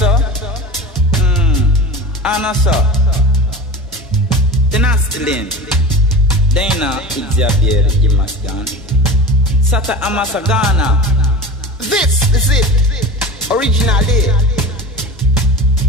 so? Hmm. Anna so. Tenastilin. Dana Xavier Jimasgan. Satta Amassagana. This is it. Originally.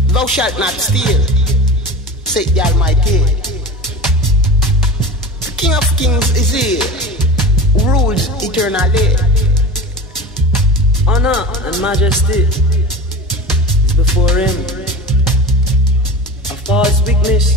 Thou shalt not steal. Say the Almighty. The King of Kings is here. Rules eternally. Honor and majesty before him. A false weakness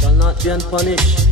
shall not be unpunished,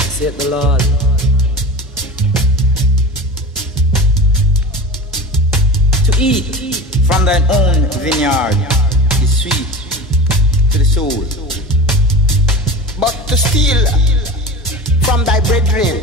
saith the Lord. To eat from thine own vineyard is sweet to the soul. But to steal from thy brethren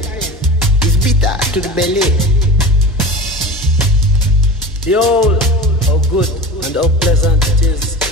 is bitter to the belly. Behold, how good and how pleasant it is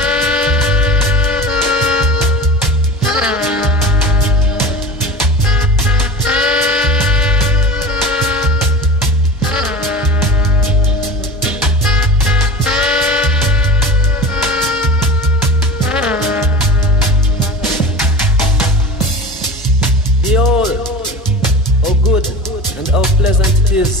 and how pleasant it is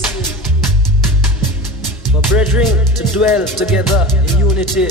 for brethren to dwell together in unity.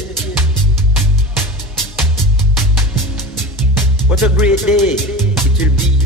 What a great day it will be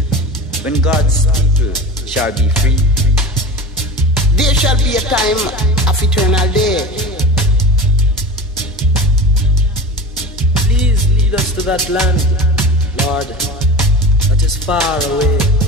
when God's people shall be free. There shall be a time of eternal day. Please lead us to that land, Lord, that is far away.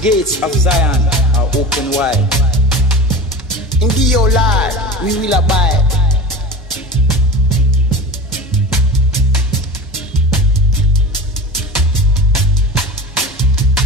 Gates of Zion are open wide. In thee, O Lord, we will abide.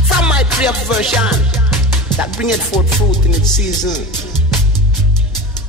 From my prayer version that bringeth forth fruit in its season.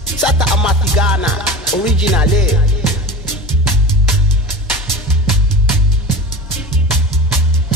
Satta Amassagana, originally.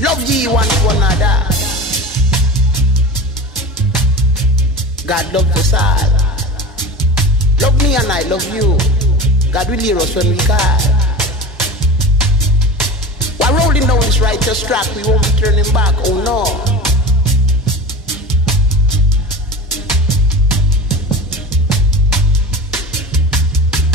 Love ye one to another. God loves us all. Love me and I love you. God will hear us when we call. While rolling down this righteous track, we won't be turning back. Oh no.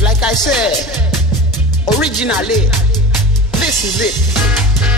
Like I said, originally, this is it.